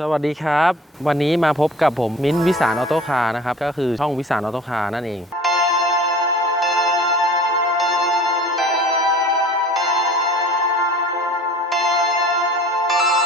สวัสดีครับ วันนี้มาพบกับผมมิ้นท์วิสารออโต้คาร์นะครับ ก็คือช่องวิสารออโต้คาร์นั่นเอง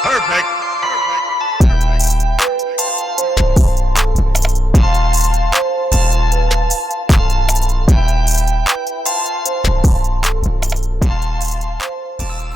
Perfect. Perfect.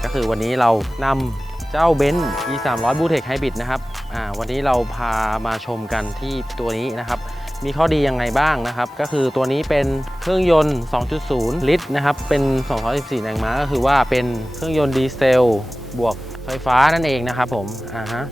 ก็คือวันนี้เรานำเจ้าเบนซ์ e 3 0 0 b l u e t e c h Hybrid นะครับ อ่าวันนี้เราพามาชมกันที่ตัวนี้นะครับ มีข้อดียังไงบ้างนะครับ ก็คือตัวนี้เป็นเครื่องยนต์ 2.0 ลิตรนะครับ เป็น 214 แรงม้า ก็คือว่าเป็นเครื่องยนต์ดีเซล บวกไฟฟ้านั่นเองนะครับผม อ่าฮะ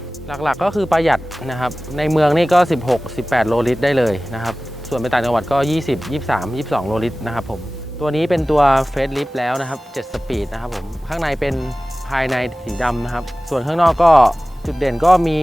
หลักๆก็คือประหยัดนะครับ ในเมืองนี่ก็ 16 18 โลลิตรได้เลยนะครับ ส่วนไปต่างจังหวัดก็ 20 23 22 โลลิตรนะครับผม ตัวนี้เป็นตัวเฟสลิฟแล้วนะครับ 7 สปีดนะครับผม ข้างในเป็นภายในสีดำนะครับ ส่วนข้างนอกก็ จุดเด่นก็มี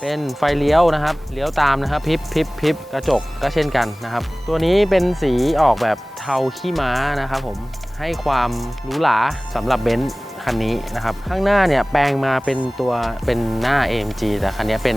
เป็นไฟเลี้ยวนะครับ เลี้ยวตามนะครับพิบพิบพิบกระจกก็เช่นกันนะครับ ตัวนี้เป็นสีออกแบบเทาขี้ม้านะครับผมให้ความหรูหราสำหรับเบนซ์คันนี้นะครับ ข้างหน้าเนี่ยแปลงมาเป็นตัวเป็นหน้า AMG แต่คันนี้เป็น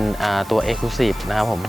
ตัว Exclusive นะครับผม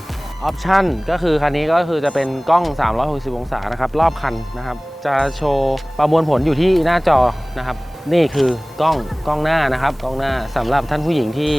ออปชันก็คือคันนี้ก็คือจะเป็นกล้อง 360 องศานะครับ รอบคันนะครับ จะโชว์ประมวลผลอยู่ที่หน้าจอนะครับ นี่คือกล้องกล้องหน้านะครับ กล้องหน้าสำหรับท่านผู้หญิงที่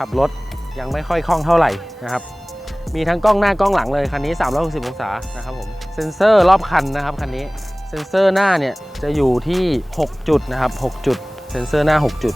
ขับรถยังไม่ค่อยคล่องเท่าไหร่นะครับ มีทั้งกล้องหน้ากล้องหลังเลยคันนี้ 360 องศานะครับผม เซ็นเซอร์รอบคันนะครับคันนี้ เซ็นเซอร์หน้าเนี่ยจะอยู่ที่ 6 จุดนะครับ6จุด เซ็นเซอร์หน้า 6 จุด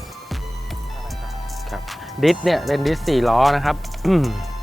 ครับดิสเนี่ยเป็นดิส4ล้อนะครับ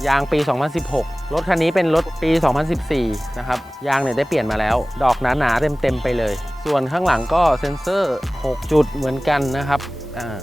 ยางปี 2016 รถคันนี้เป็นรถปี 2014 นะครับ ยางเนี่ยได้เปลี่ยนมาแล้ว ดอกหนาๆเต็มๆไปเลย ส่วนข้างหลังก็เซ็นเซอร์ 6 จุดเหมือนกันนะครับ อ่า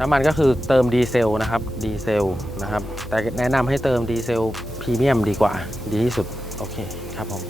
น้ำมันก็คือเติมดีเซลนะครับดีเซลนะครับ แต่แนะนำให้เติมดีเซลพรีเมียมดีกว่า ดีที่สุด โอเคครับผม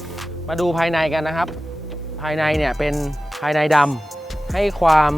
มาดูภายในกันนะครับ ภายในเนี่ยเป็นภายในดำให้ความ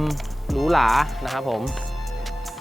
หรูหรานะครับผม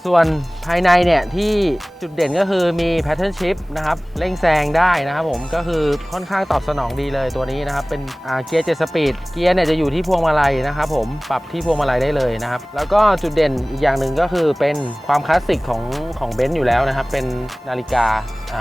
ส่วนภายในเนี่ยที่จุดเด่นก็คือมี pattern shift นะครับเร่งแซงได้นะครับผมก็คือค่อนข้างตอบสนองดีเลยตัวนี้นะครับ เป็นเกียร์7สปีดเกียร์เนี่ยจะอยู่ที่พวงมาลัยนะครับผมปรับที่พวงมาลัยได้เลยนะครับ แล้วก็จุดเด่นอีกอย่างหนึ่งก็คือเป็นความคลาสสิกของของเบนซ์อยู่แล้วนะครับ เป็นนาฬิกา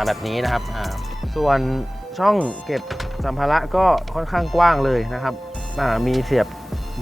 แบบนี้นะครับส่วนช่องเก็บสัมภาระก็ค่อนข้างกว้างเลยนะครับมีเสียบ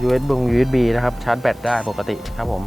USB USB นะครับชาร์จแบตได้ปกติครับผม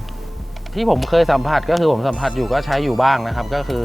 ที่ผมเคยสัมผัสก็คือผมสัมผัสอยู่ก็ใช้อยู่บ้างนะครับ ก็คือ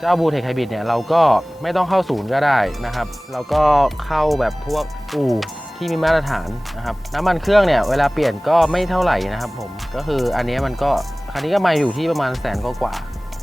เจ้าบูเทคไฮบริดเนี่ยเราก็ไม่ต้องเข้าศูนย์ก็ได้นะครับ เราก็เข้าแบบพวกอู่ที่มีมาตรฐานนะครับน้ำมันเครื่องเนี่ยเวลาเปลี่ยนก็ไม่เท่าไหร่นะครับ ผมก็คืออันนี้มันก็คันนี้ก็มาอยู่ที่ประมาณแสนกว่า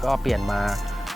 ก็เปลี่ยนมา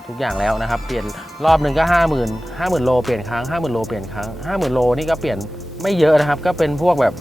ทุกอย่างแล้วนะครับ เปลี่ยนรอบหนึ่งก็ 5 0 0 0 0 0 50,000โลเปลี่ยนครั้ง 50,000โลเปลี่ยนครั้ง 50,000โลนี่ก็เปลี่ยนไม่เยอะนะครับ ก็เป็นพวกแบบ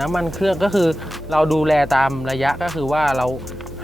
น้ำมันเครื่องก็คือเราดูแลตามระยะก็คือว่าเรา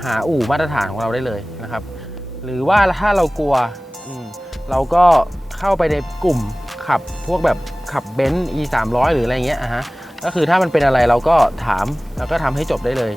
หาอู่มาตรฐานของเราได้เลยนะครับ หรือว่าถ้าเรากลัวอืเราก็เข้าไปในกลุ่มขับพวกแบบขับเบนซ์ e 3 0 0หรืออะไรเงี้ยอะฮะก็คือถ้ามันเป็นอะไรเราก็ถามแล้วก็ทำให้จบได้เลย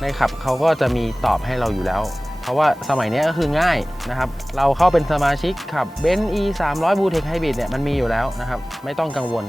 ในขับเขาก็จะมีตอบให้เราอยู่แล้ว เพราะว่าสมัยนี้ก็คือง่ายนะครับ เราเข้าเป็นสมาชิกขับเบนซ์ e 3 0 0 b l u e t e c h Hybrid เนี่ยมันมีอยู่แล้วนะครับ ไม่ต้องกังวล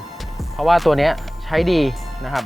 เพราะว่าตัวเนี้ยใช้ดี นะครับ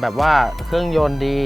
แบบว่าเครื่องยนต์ดี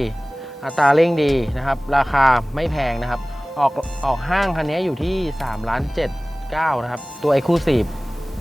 อัตราเร่งดีนะครับ ราคาไม่แพงนะครับ ออกออกห้างคันนี้อยู่ที่3ล้าน7 9นะครับ ตัว Exclusive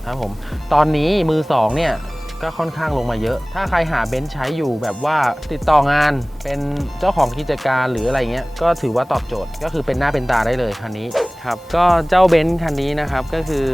ครับผม ตอนนี้มือ 2 เนี่ย ก็ค่อนข้างลงมาเยอะ ถ้าใครหาเบนซ์ใช้อยู่แบบว่าติดต่องานเป็นเจ้าของกิจการหรืออะไรเงี้ย ก็ถือว่าตอบโจทย์ก็คือเป็นหน้าเป็นตาได้เลยคันนี้ ครับก็เจ้าเบนซ์คันนี้นะครับก็คือ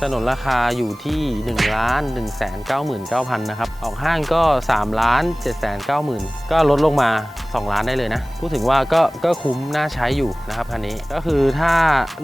สนนราคาอยู่ที่1ล้าน1 9 9 0 0 0นะครับออกห้างก็3ล้าน7 9 0 0 0ก็ลดลงมา 2 ล้านได้เลยนะ พูดถึงว่าก็ก็คุ้มน่าใช้อยู่นะครับคันนี้ก็คือถ้า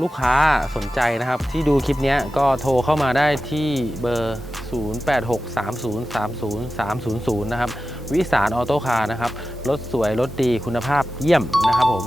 ลูกค้าสนใจนะครับ ที่ดูคลิปนี้ก็โทรเข้ามาได้ที่เบอร์ 0863030300 นะครับ วิสารออโต้คาร์นะครับ รถสวยรถดีคุณภาพเยี่ยมนะครับผม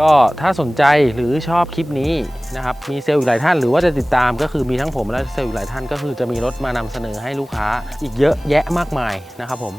ก็ถ้าสนใจหรือชอบคลิปนี้นะครับมีเซลล์อีกหลายท่าน หรือว่าจะติดตามก็คือมีทั้งผมและเซลล์อีกหลายท่านก็คือจะมีรถมานำเสนอให้ลูกค้าอีกเยอะแยะมากมายนะครับผม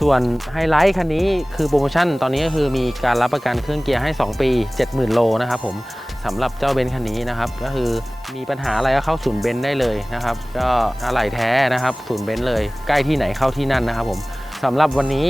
ส่วนไฮไลท์คันนี้คือโปรโมชั่นตอนนี้ก็คือมีการรับประกันเครื่องเกียร์ให้ 2 ปี 70,000 โลนะครับผมสำหรับเจ้าเบนซ์คันนี้นะครับก็คือมีปัญหาอะไรก็เข้าศูนย์เบนซ์ได้เลยนะครับก็อะไหล่แท้นะครับศูนย์เบนซ์เลยใกล้ที่ไหนเข้าที่นั่นนะครับผมสำหรับวันนี้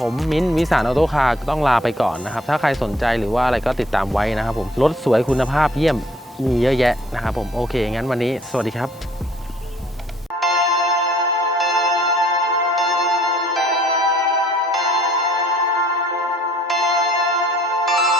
ผมมิ้นท์วิสานออโต้คาร์ต้องลาไปก่อนนะครับ ถ้าใครสนใจหรือว่าอะไรก็ติดตามไว้นะครับผม รถสวยคุณภาพเยี่ยมมีเยอะแยะนะครับผม โอเค งั้นวันนี้ สวัสดีครับ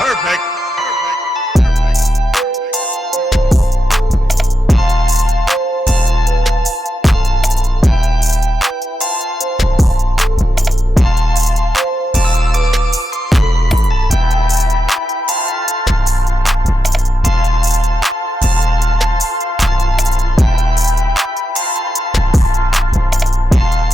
Perfect.